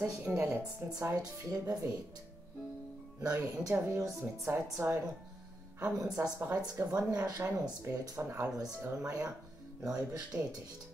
Sich in der letzten Zeit viel bewegt. Neue Interviews mit Zeitzeugen haben uns das bereits gewonnene Erscheinungsbild von Alois Irlmeier neu bestätigt.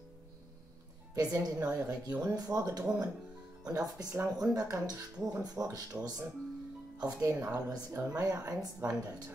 Wir sind in neue Regionen vorgedrungen und auf bislang unbekannte Spuren vorgestoßen, auf denen Alois Irlmeier einst wandelte.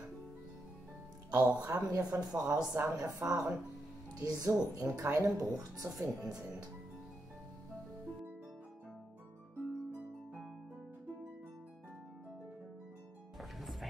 Auch haben wir von Voraussagen erfahren, die so in keinem Buch zu finden sind.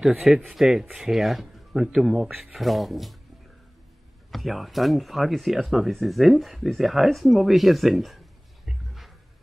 Du sitzt jetzt her und du magst fragen. Ja, dann frage ich Sie erstmal, wie Sie sind, wie Sie heißen, wo wir hier sind.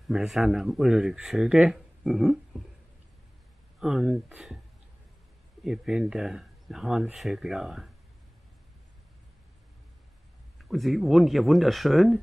Wir sind am Ulrichshöge mhm. und ich bin der Hans Höglauer. Und Sie wohnen hier wunderschön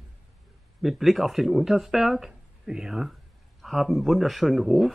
mit Blick auf den Untersberg. Ja. Haben einen wunderschönen Hof,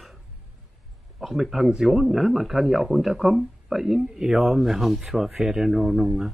auch mit Pension, ne? Man kann hier auch unterkommen bei Ihnen. Ja, wir haben zwei Ferienwohnungen.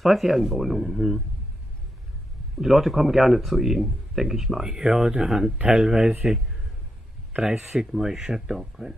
Zwei Ferienwohnungen. Mhm. Und die Leute kommen gerne zu Ihnen, denke ich mal. Ja, da haben teilweise 30 Mal schon da gewesen.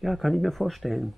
Ja, kann ich mir vorstellen.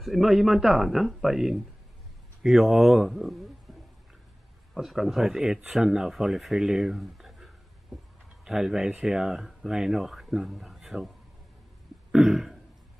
Ist immer jemand da, ne, bei Ihnen? Ja, also ganz halt Ätzern auf alle Fälle und teilweise ja Weihnachten und so.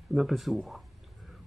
Immer Besuch.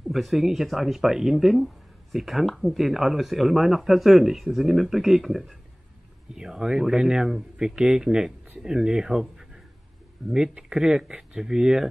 Und weswegen ich jetzt eigentlich bei Ihnen bin, Sie kannten den Alois Irlmeier noch persönlich, Sie sind ihm begegnet. Ja, ich Oder bin ihm begegnet und ich habe mitgekriegt, wie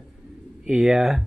er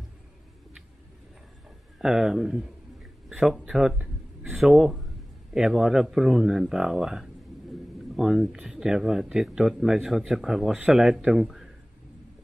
ähm, gesagt hat, so, er war ein Brunnenbauer. Und der war, damals hat es ja keine Wasserleitung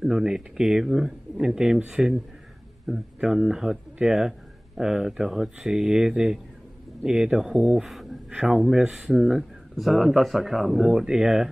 noch nicht gegeben, in dem Sinn. Und dann hat der, äh, da hat sich jede, jeder Hof schauen müssen, wo, an Wasser kam, ne? wo er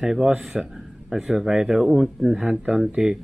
sein Wasser. Also weiter unten haben dann die,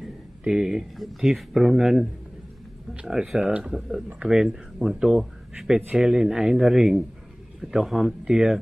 die Tiefbrunnen, also gewesen, und da speziell in Einring, da haben die,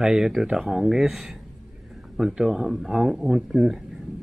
weil ja da der Hang ist, und da am Hang unten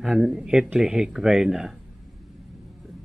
haben etliche Quellen.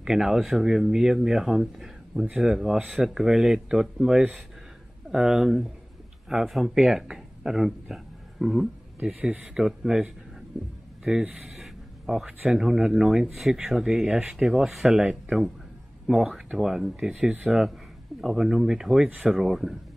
Genauso wie wir, wir haben unsere Wasserquelle dortmals ähm, auch vom Berg runter. Mhm. Das ist dortmals, das 1890 schon die erste Wasserleitung gemacht worden. Das ist äh, aber nur mit Holzrohren.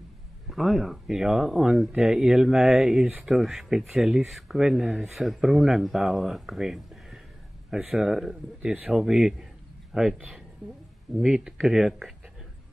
Ah ja. Ja, und der Irlmeier ist da Spezialist gewesen, er ist ein Brunnenbauer gewesen. Also das habe ich halt mitgekriegt.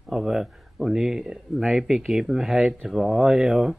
Aber und ich, meine Begebenheit war ja,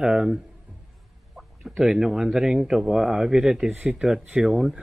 ähm, da in Andring, da war auch wieder die Situation,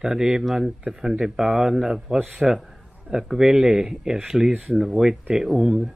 dass jemand von den Bauern eine Quelle erschließen wollte, um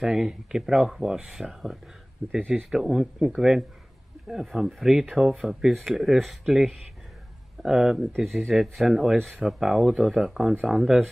sein Gebrauchwasser. Und das ist da unten gewesen, vom Friedhof, ein bisschen östlich. Ähm, das ist jetzt alles verbaut oder ganz anders.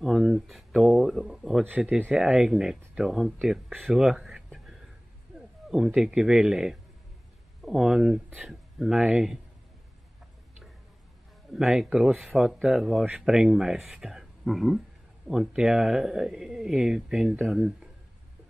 Und da hat sich das ereignet. Da haben die gesucht um die Quelle. Und mein mein Großvater war Sprengmeister. Mhm. Und der, ich bin dann,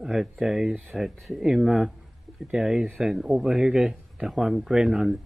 halt, der ist halt immer, der ist ein Oberhügel daheim gewesen und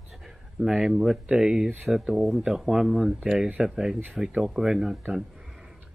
meine Mutter ist da oben daheim und der ist ja bei uns halt da gewesen und dann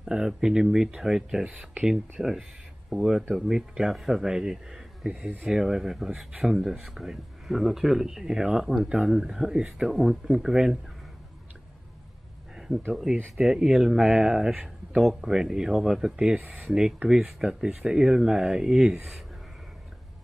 äh, bin ich mit halt als Kind, als Bub da mitgelaufen, weil ich, das ist ja was Besonderes gewesen. Ja, natürlich. Ja, und dann ist da unten gewesen und da ist der Irlmeier da gewesen. Ich habe aber das nicht gewusst, dass das der Irlmeier ist.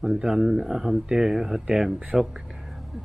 Und dann haben die, hat der ihm gesagt,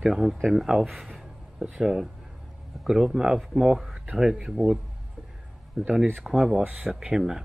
die haben dem auf, also Gruben aufgemacht, halt, wo, und dann ist kein Wasser gekommen.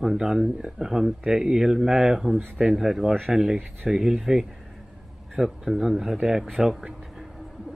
Und dann haben der Irlmeier, haben sie den halt wahrscheinlich zur Hilfe gesagt, und dann hat er gesagt,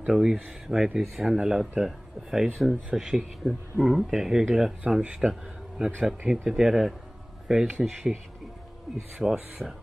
da ist, weil das sind ja lauter Felsen zu schichten, mhm. der Hügel sonst da. Und hat gesagt, hinter der Felsenschicht ist Wasser.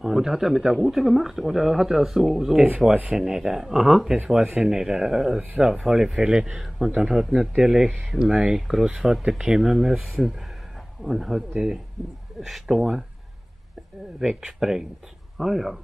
Und, und, hat er mit der Route gemacht oder hat er das so, so? Das weiß ich nicht. Aha. Das weiß ich nicht. Also auf alle Fälle. Und dann hat natürlich mein Großvater kommen müssen und hat die Stor weggesprengt. Ah ja.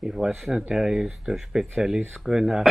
Ich weiß nicht, der ist der Spezialist gewesen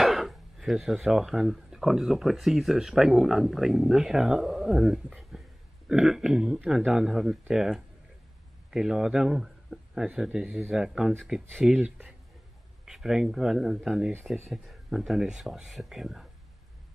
für so Sachen. Konnte so präzise Sprengungen anbringen, ne? Ja, und, und dann hat der die Ladung also das ist auch ganz gezielt gesprengt worden und dann ist das, und dann ist Wasser gekommen.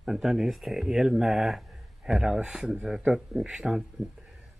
Und dann ist der Erlmeier heraus und so dort gestanden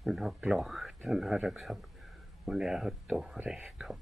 und hat gelacht und hat er gesagt, und er hat doch recht gehabt.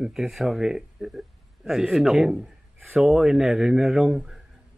Und das habe ich äh, als Kind so in Erinnerung,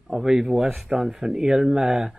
aber ich weiß dann von Erlmeier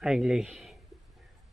eigentlich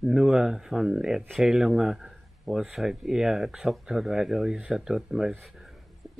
nur von Erzählungen, was halt er gesagt hat, weil da ist er dortmals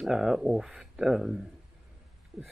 äh, oft ähm,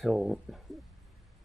so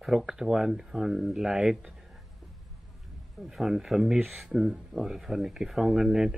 gefragt worden von Leid, von Vermissten oder von Gefangenen,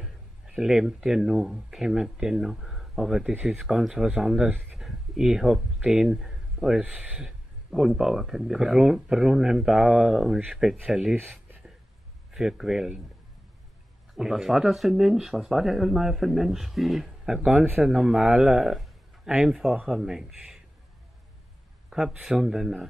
lebt ihr noch, kommt ihr noch, aber das ist ganz was anderes. Ich habe den als Brunnenbauer kennengelernt. Brunnenbauer und Spezialist für Quellen. Und was war das für ein Mensch? Was war der Irlmeier für ein Mensch? Wie? Ein ganz normaler, einfacher Mensch. Kein besonderer.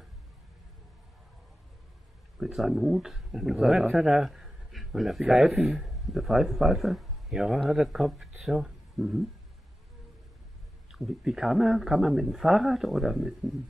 Mit seinem Hut? Ein Hut hat er. Und eine Pfeife. Eine Pfeife? Ja, hat er gehabt, so. Mhm. Wie, wie, kam er? Kam er mit dem Fahrrad oder mit dem.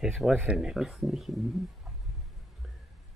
Das weiß ich nicht. Das nicht. Mhm.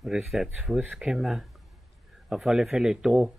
Oder ist er zu Fuß gekommen? auf alle Fälle da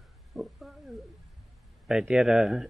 bei der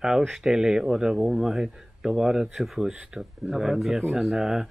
Baustelle oder wo man, da war er zu Fuß dort. weil wir Fuß. sind auch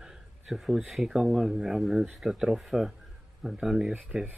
zu Fuß hingegangen und wir haben uns da getroffen und dann ist das,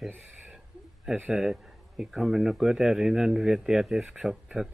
das, also ich kann mich noch gut erinnern, wie der das gesagt hat.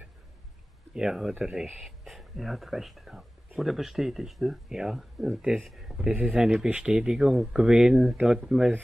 Er hat recht. Er hat recht gehabt. Oder bestätigt, ne? Ja, und das, das ist eine Bestätigung gewesen, damals,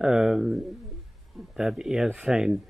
ähm, dass er sein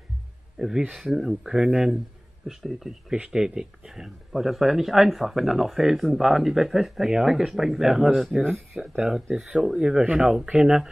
Wissen und Können bestätigt. bestätigt. Weil das war ja nicht einfach, wenn da noch Felsen waren, die weg, weg, ja, weggesprengt werden der mussten. Hat das, ne? Der hat das so überschauen können,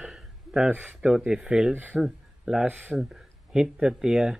dass da die Felsen lassen hinter der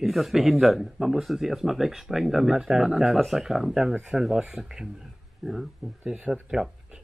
die das behindern. Man musste sie erstmal wegsprengen, damit man, da, man ans Wasser kam. Damit es ans Wasser kam. Ja. Und das hat geklappt.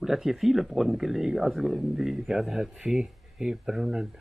Und hat hier viele Brunnen gelegen. Also irgendwie ja, der hat viele, viele Brunnen.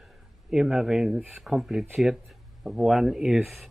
Immer wenn es kompliziert geworden ist,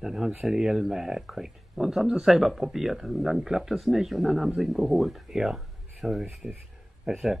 dann haben sie den Erlmeier geholt. Sonst haben sie es selber probiert. Und dann klappt es nicht und dann haben sie ihn geholt. Ja, so ist es. Also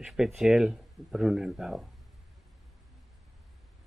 speziell Brunnenbau.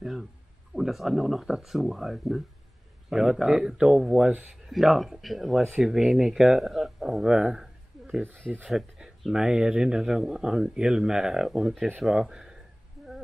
Ja. Und das andere noch dazu halt, ne? Ja, die, da war es ja. weniger, aber das ist halt meine Erinnerung an Irlmeier und das war,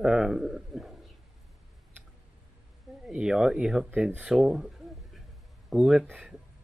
ähm, ja, ich habe den so gut,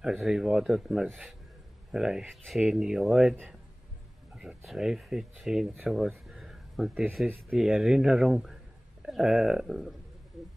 also ich war dort mal vielleicht zehn Jahre alt, oder zwölf, zehn, sowas, und das ist die Erinnerung, äh,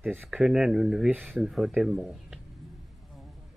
das Können und Wissen von dem Mann.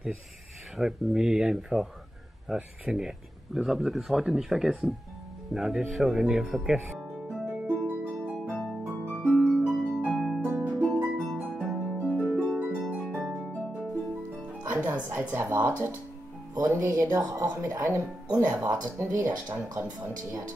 Das hat mich einfach fasziniert. Das haben Sie bis heute nicht vergessen. Na, das habe ich nie vergessen. Anders als erwartet, wurden wir jedoch auch mit einem unerwarteten Widerstand konfrontiert.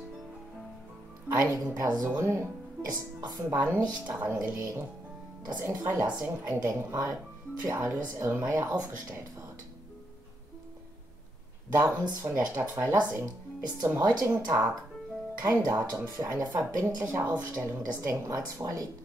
Einigen Personen ist offenbar nicht daran gelegen, dass in Freilassing ein Denkmal für Alois Irlmeier aufgestellt wird. Da uns von der Stadt Freilassing bis zum heutigen Tag kein Datum für eine verbindliche Aufstellung des Denkmals vorliegt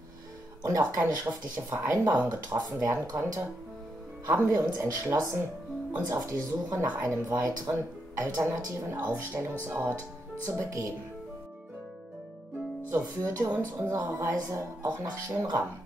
und auch keine schriftliche Vereinbarung getroffen werden konnte, haben wir uns entschlossen, uns auf die Suche nach einem weiteren alternativen Aufstellungsort zu begeben. So führte uns unsere Reise auch nach Schönramm.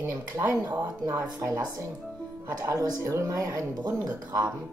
In dem kleinen Ort nahe Freilassing hat Alois Irlmeier einen Brunnen gegraben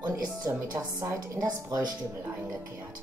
und ist zur Mittagszeit in das Bräustübel eingekehrt.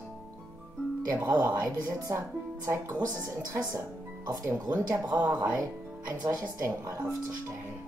Der Brauereibesitzer zeigt großes Interesse, auf dem Grund der Brauerei ein solches Denkmal aufzustellen.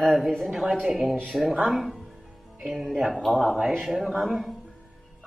Äh, wir sind heute in Schönram, in der Brauerei Schönram.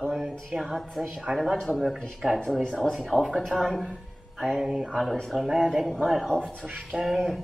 Und hier hat sich eine weitere Möglichkeit, so wie es aussieht, aufgetan, ein Alois Ollmeier Denkmal aufzustellen.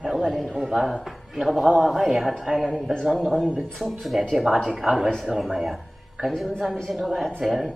Herr Oberlindhuber, Ihre Brauerei hat einen besonderen Bezug zu der Thematik Alois Irlmeier. Können Sie uns ein bisschen darüber erzählen?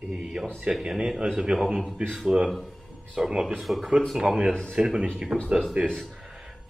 Ja, sehr gerne. Also wir haben bis vor, ich sage mal, bis vor kurzem haben wir selber nicht gewusst, dass das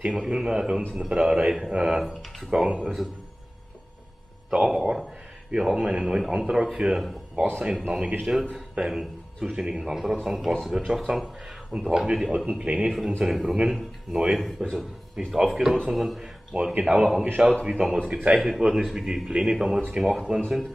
Thema Irlmeier bei uns in der Brauerei äh, zugang, also da war. Wir haben einen neuen Antrag für Wasserentnahme gestellt beim zuständigen Landratsamt, Wasserwirtschaftsamt. Und da haben wir die alten Pläne von unseren Brunnen neu, also nicht aufgerollt, sondern mal genauer angeschaut, wie damals gezeichnet worden ist, wie die Pläne damals gemacht worden sind.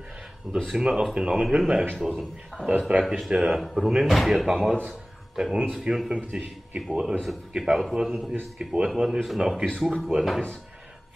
Und da sind wir auf den Namen Irlmeier gestoßen. Da ist praktisch der Brunnen, der damals bei uns 54 gebohrt, also gebaut worden ist, gebohrt worden ist und auch gesucht worden ist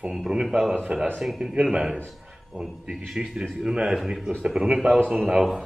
vom Brunnenbau aus Verlassing, den Irlmeier ist. Und die Geschichte des Irlmeier ist nicht bloß der Brunnenbau, sondern auch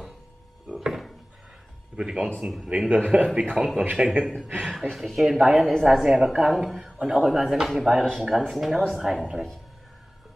über die ganzen Länder bekannt anscheinend. Richtig, hier in Bayern ist er sehr bekannt und auch über sämtliche bayerischen Grenzen hinaus eigentlich.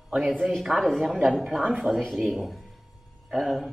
Und jetzt sehe ich gerade, Sie haben da einen Plan vor sich liegen. Ähm,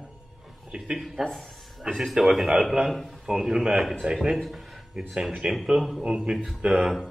Richtig. Das, das ist der Originalplan von Irlmeier gezeichnet, mit seinem Stempel und mit der,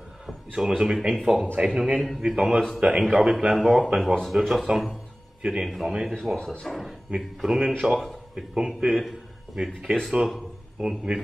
ich sage mal so, mit einfachen Zeichnungen, wie damals der Eingabeplan war beim Wasserwirtschaftsamt für die Entnahme des Wassers. Mit Brunnenschacht, mit Pumpe, mit Kessel und mit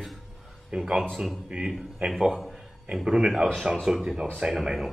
dem Ganzen, wie einfach ein Brunnen ausschauen sollte, nach seiner Meinung.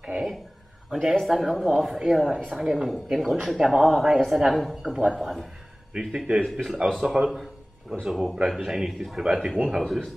Okay. Und der ist dann irgendwo auf, ich sage, dem, dem Grundstück der Brauerei ist er dann gebohrt worden? Richtig, der ist ein bisschen außerhalb, also wo praktisch eigentlich das private Wohnhaus ist,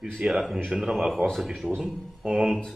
ist er in Schönraum auf Wasser gestoßen und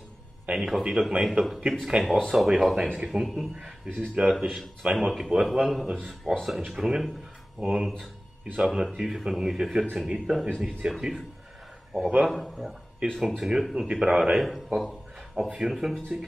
eigentlich hat jeder gemeint, da gibt es kein Wasser, aber er hat eins gefunden. Das ist, glaube ich, zweimal gebohrt worden, als Wasser entsprungen und ist auf einer Tiefe von ungefähr 14 Meter, ist nicht sehr tief, aber ja. es funktioniert und die Brauerei hat ab 54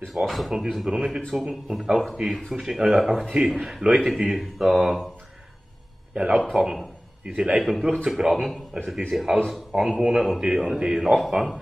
das Wasser von diesem Brunnen bezogen und auch die, Zuständ äh, auch die Leute, die da erlaubt haben, diese Leitung durchzugraben, also diese Hausanwohner und die, und die Nachbarn,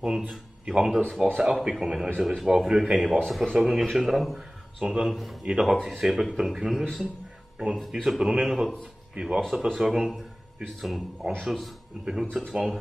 und die haben das Wasser auch bekommen. Also es war früher keine Wasserversorgung in Schönraum, sondern jeder hat sich selber darum kümmern müssen. Und dieser Brunnen hat die Wasserversorgung bis zum Anschluss und Benutzerzwang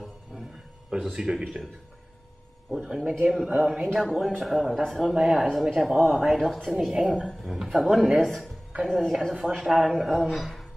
also sichergestellt. Gut, und mit dem ähm, Hintergrund, äh, dass Irlmeier also mit der Brauerei doch ziemlich eng mhm. verbunden ist, können Sie sich also vorstellen, ähm,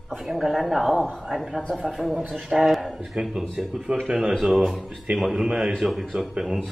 auf Ihrem Gelände auch einen Platz zur Verfügung zu stellen? Das könnten wir uns sehr gut vorstellen. Also das Thema Irlmeier ist ja, wie gesagt, bei uns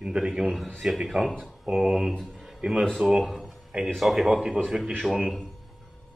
in der Region sehr bekannt. Und wenn man so eine Sache hat, die was wirklich schon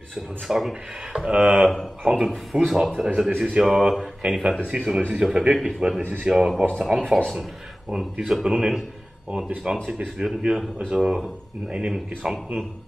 wie soll man sagen, äh, Hand und Fuß hat. Also das ist ja keine Fantasie, sondern es ist ja verwirklicht worden, es ist ja was zum Anfassen. Und dieser Brunnen und das Ganze, das würden wir also in einem Gesamten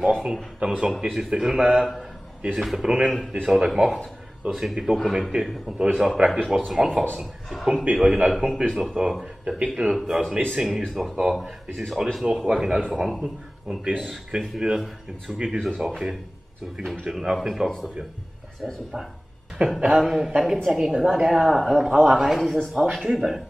machen, da wir sagen, das ist der Irrmeier, das ist der Brunnen, das hat er gemacht, da sind die Dokumente und da ist auch praktisch was zum Anfassen. Die Pumpe, die Originalpumpe ist noch da, der Deckel aus Messing ist noch da, das ist alles noch original vorhanden und das könnten wir im Zuge dieser Sache zur Verfügung stellen und auch den Platz dafür. Das wäre super. ähm, dann gibt es ja gegenüber der äh, Brauerei dieses Braustübel.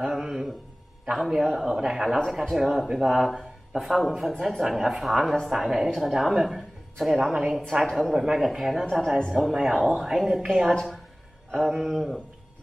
Ähm, da haben wir, oder Herr Lasek hatte über Befragung von Zeitzeugen erfahren, dass da eine ältere Dame zu der damaligen Zeit irgendwann mal gekennert hat. Da ist Irma ja auch eingekehrt. Ähm,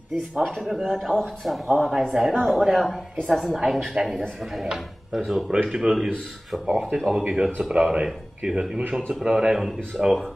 dieses Braustübel gehört auch zur Brauerei selber oder ist das ein eigenständiges Unternehmen? Also Bräustübel ist verpachtet, aber gehört zur Brauerei. Gehört immer schon zur Brauerei und ist auch,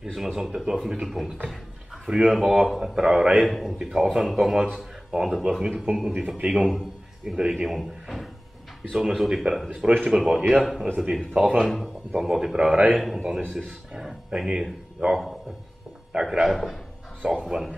wie soll man sagen, der Dorfmittelpunkt. Früher war eine Brauerei und die Tafeln damals waren der Dorfmittelpunkt und die Verpflegung in der Region. Ich sage mal so, die, das Bräustübel war er, also die Tafeln, und dann war die Brauerei und dann ist es eine ja, Agrarsache geworden.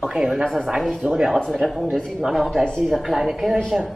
Okay, und das ist eigentlich so der Ortsmittelpunkt, das sieht man auch, da ist diese kleine Kirche.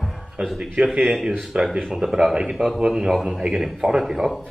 Also die Kirche ist praktisch von der Brauerei gebaut worden. Wir haben einen eigenen Pfarrer gehabt.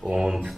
Und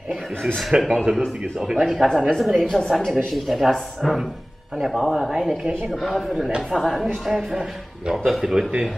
okay. das ist eine ganz lustige Sache. Wollte ich gerade sagen, das ist eine interessante Geschichte, dass ähm, von der Brauerei eine Kirche gebaut wird und ein Pfarrer angestellt wird. Ja, dass die Leute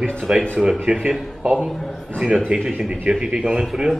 nicht so weit zur Kirche haben. Die sind ja täglich in die Kirche gegangen früher.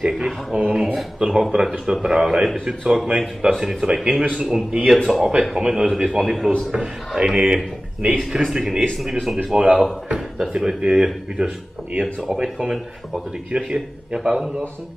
Täglich? Und dann hat praktisch der Brauereibesitzer gemeint, dass sie nicht so weit gehen müssen und eher zur Arbeit kommen. Also das war nicht bloß eine nächst, christliche Nächstenliebe, sondern das war ja auch, dass die Leute wieder eher zur Arbeit kommen. Hat er die Kirche erbauen lassen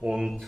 und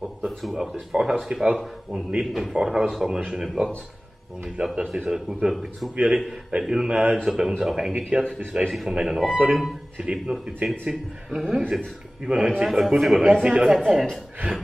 hat dazu auch das Pfarrhaus gebaut. Und neben dem Pfarrhaus haben wir einen schönen Platz und ich glaube, dass das ein guter Bezug wäre, weil Ilma ist ja bei uns auch eingekehrt, das weiß ich von meiner Nachbarin, sie lebt noch, die Zenzi, mhm. ist jetzt über 90, ja, gut über 90 Jahre.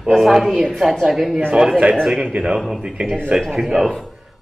Das war die Zeitzeugin, Das war die Zeitzeugin, genau, und die kenne ich seit Kind ja. auf.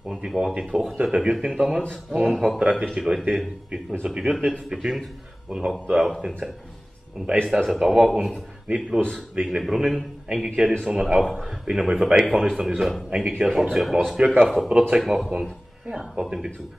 Und die war die Tochter der Wirtin damals mhm. und hat praktisch die Leute also bewirtet, bedient und hat da auch den Zeit und weiß, dass er da war und nicht bloß wegen dem Brunnen eingekehrt ist, sondern auch, wenn er mal vorbeigefahren ist, dann ist er eingekehrt, hat sich ein Glas Bier gekauft, hat Brotzeit gemacht und ja. hat den Bezug.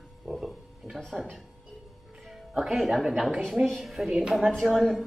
Interessant. Okay, dann bedanke ich mich für die Informationen.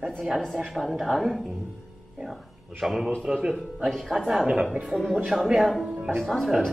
Hört sich alles sehr spannend an. Mhm. Ja. Dann schauen wir mal, was daraus wird. Wollte ich gerade sagen. Ja. Mit frohem Mut schauen wir, was daraus wird.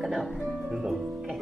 Genau. genau. Okay.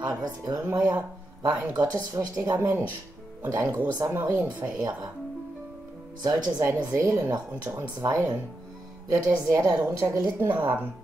Alois Irlmeier war ein gottesfürchtiger Mensch und ein großer Marienverehrer. Sollte seine Seele noch unter uns weilen, wird er sehr darunter gelitten haben,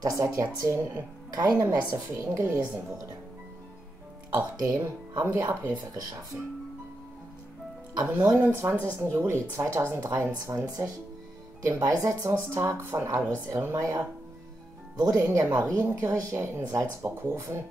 dass seit Jahrzehnten keine Messe für ihn gelesen wurde. Auch dem haben wir Abhilfe geschaffen. Am 29. Juli 2023, dem Beisetzungstag von Alois Irlmeier, wurde in der Marienkirche in Salzburghofen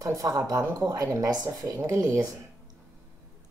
von Pfarrer Banco eine Messe für ihn gelesen.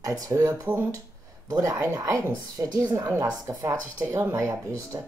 Als Höhepunkt wurde eine eigens für diesen Anlass gefertigte Irrmeier-Büste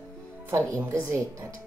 von ihm gesegnet.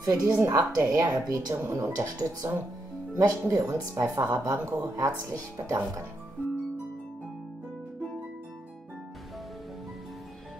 Für diesen Akt der Ehrerbietung und Unterstützung möchten wir uns bei Pfarrer Banco herzlich bedanken.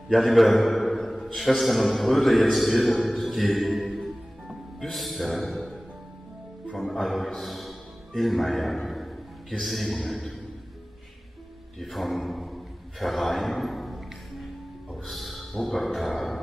Ja, liebe Schwestern und Brüder, jetzt wird die Büste von Alois Illmeier gesegnet, die vom Verein aus Wuppertal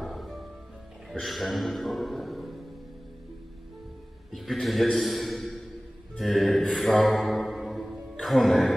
gespendet wurde. Ich bitte jetzt die Frau Konne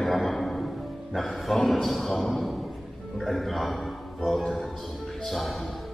nach vorne zu kommen und ein paar Worte dazu sagen.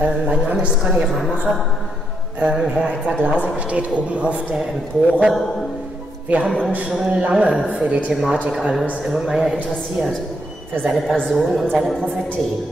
Äh, mein Name ist Conny Ramacher. Äh, Herr Edward Lasek steht oben auf der Empore. Wir haben uns schon lange für die Thematik Alois Irrmeier interessiert, für seine Person und seine Prophetie.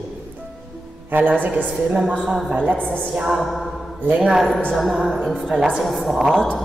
Herr Lasek ist Filmemacher, war letztes Jahr länger im Sommer in Freilassing vor Ort,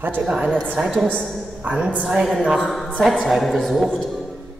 hat über eine Zeitungsanzeige nach Zeitzeugen gesucht.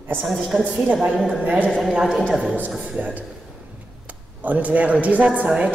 Es haben sich ganz viele bei ihm gemeldet und er hat Interviews geführt. Und während dieser Zeit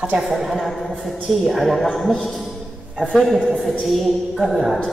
hat er von einer Prophetie, einer noch nicht erfüllten Prophetie gehört.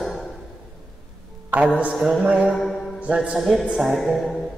Alois Irlmeier soll zu Lebzeiten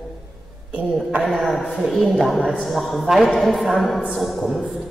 in einer für ihn damals noch weit entfernten Zukunft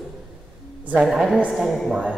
sein eigenes Denkmal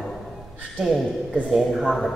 stehen gesehen haben,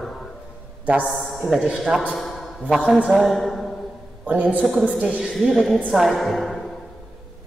das über die Stadt wachen soll und in zukünftig schwierigen Zeiten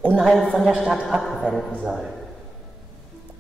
Unheil von der Stadt abwenden soll.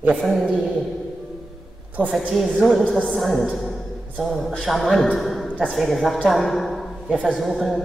Wir fanden die Prophetie so interessant, so charmant, dass wir gesagt haben, wir versuchen,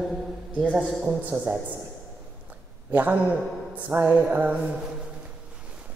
dieses umzusetzen. Wir haben zwei ähm,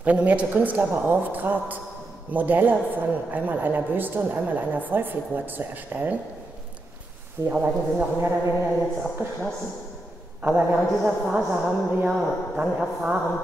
renommierte Künstler beauftragt, Modelle von einmal einer Büste und einmal einer Vollfigur zu erstellen. Die Arbeiten sind noch mehr oder weniger jetzt abgeschlossen. Aber während dieser Phase haben wir dann erfahren,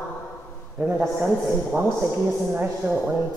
wenn man das Ganze in Bronze gießen möchte und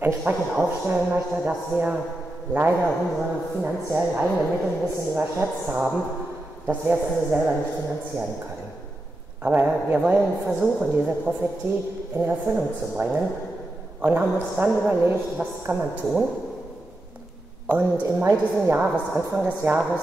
entsprechend aufstellen möchte, dass wir leider unsere finanziellen eigenen Mittel ein bisschen überschätzt haben, dass wir es also selber nicht finanzieren können. Aber wir wollen versuchen, diese Prophetie in Erfüllung zu bringen und haben uns dann überlegt, was kann man tun. Und im Mai dieses Jahres, Anfang des Jahres,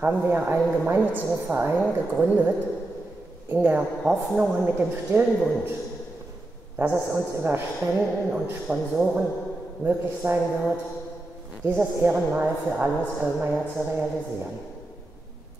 haben wir einen gemeinnützigen Verein gegründet, in der Hoffnung und mit dem stillen Wunsch, dass es uns über Spenden und Sponsoren möglich sein wird, dieses Ehrenmal für Alois Oellmeier zu realisieren.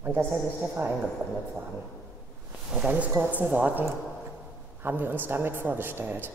Und deshalb ist der Verein gegründet worden. In ganz kurzen Worten haben wir uns damit vorgestellt.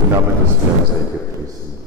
Der Name des Herrn sei gepriesen.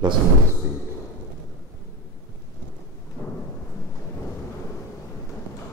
Lass uns beten.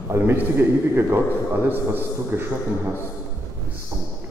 Allmächtiger, ewiger Gott, alles, was du geschaffen hast, ist gut.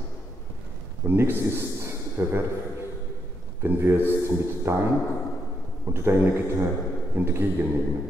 Und nichts ist verwerflich, wenn wir es mit Dank und deiner Güte entgegennehmen.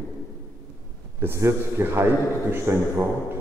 Es wird geheiligt durch dein Wort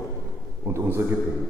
und unser Gebet.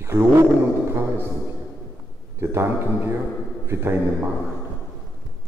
Dich loben und preisen wir. Dir danken wir für deine Macht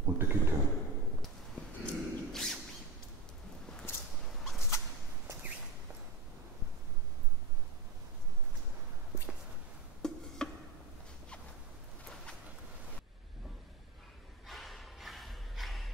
und Güte.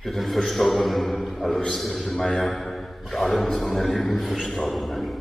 Für den Verstorbenen Alois Irtelmeier und alle unsere lieben Verstorbenen.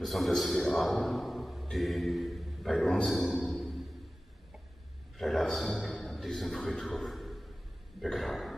Besonders für alle, die bei uns in Freilassung an diesem Friedhof begraben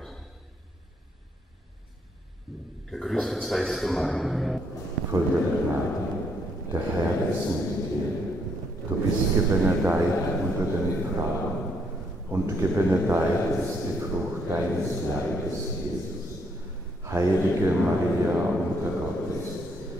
sind. Gegrüßet seist du, Maria, voll der Gnade, der Herr ist mit dir. Du bist gebenedeit unter den Frauen und gebenedeit ist die Frucht deines Leibes, Jesus. Heilige Maria, Mutter Gottes,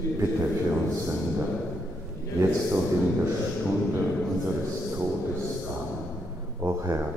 bitte für uns Sünder, jetzt und in der Stunde unseres Todes. Amen. O Herr,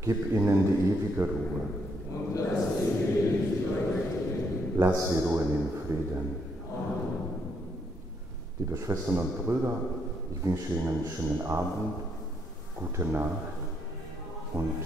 gib ihnen die ewige Ruhe. Lass sie ruhen in Frieden. Liebe Schwestern und Brüder, ich wünsche Ihnen einen schönen Abend, gute Nacht und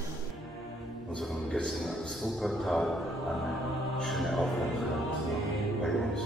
unseren Gästen aus Wuppertal eine schöne Aufenthalt bei uns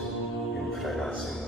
im Freilassing.